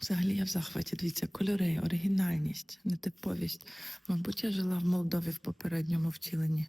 Взагалі я в захваті. Дивіться, кольори, оригінальність, нетиповість. Мабуть, я жила в Молдові в попередньому втіленні.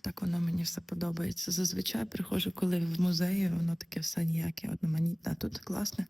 Так воно мені все подобається. Зазвичай приходжу, коли в музеї, воно таке все ніяке, одноманітне. Тут класне,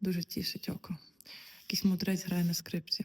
дуже тішить око. Якийсь мудрець грає на скрипці.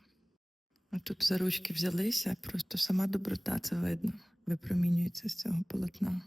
А тут за ручки взялися, просто сама доброта, це видно, випромінюється з цього полотна.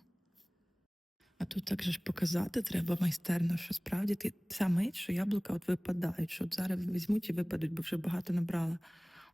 А тут так же ж показати треба майстерно, що справді ти мить, що яблука от випадають, що от зараз візьмуть і випадуть, бо вже багато набрала.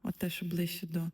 От те, що ближче до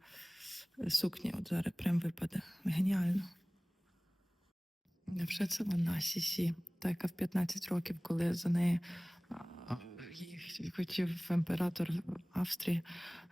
е, сукні, от зараз прям випаде. Геніально. Невже це вона Сісі, та яка в 15 років, коли за її хотів імператор Австрії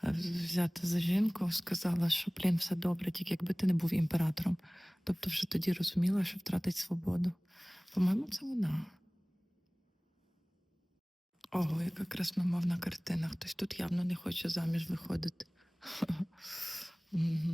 е, взяти за жінку, сказала, що блін, все добре, тільки якби ти не був імператором. Тобто вже тоді розуміла, що втратить свободу. По-моєму, це вона. Ого, яка красномовна картина. Хтось тут явно не хоче заміж виходити.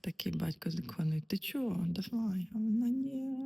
Такий батько з. Ти чого? Давай, а вона ні.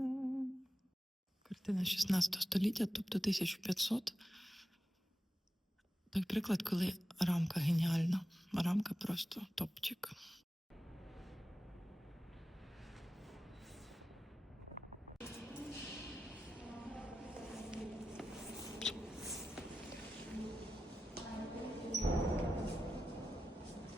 Картина 16 століття, тобто 1500. Так, приклад, коли рамка геніальна. Рамка просто топчик.